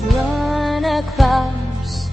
was run across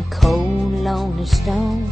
a cold, lonely stone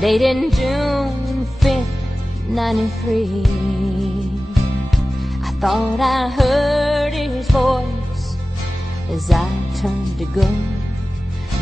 dating June 5th, 93. I thought I heard his voice as I turned to go,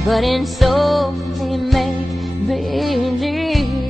but in so he made believe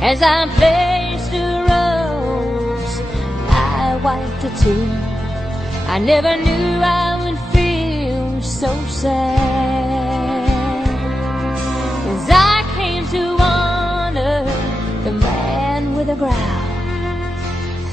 as I placed the rose, I wiped a tear. I never knew I would feel so sad. As I came to honor the man with a growl,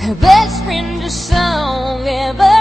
the best friend a song ever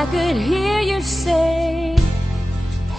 I could hear you say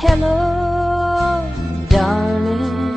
hello, darling.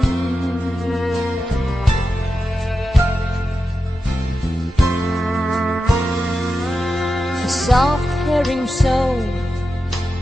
A soft herring soul,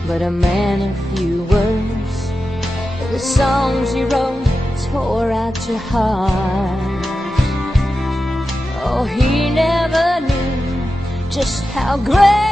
but a man of few words. The songs you wrote tore out your heart. Oh, he never knew just how great.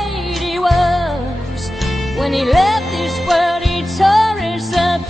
When he left this world, he tore us apart.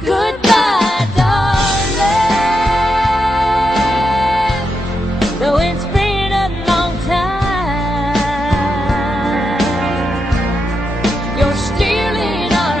Goodbye, darling. Though it's been a long time, you're still in our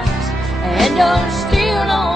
hearts, and you're still on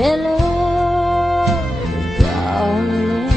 hello, darling.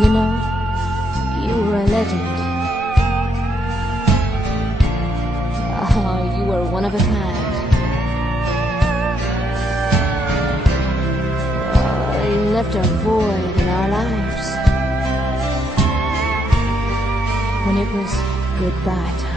You know, you were a legend. Oh, you were one of a kind. You left a void in our lives when it was goodbye time.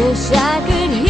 Wish I could hear.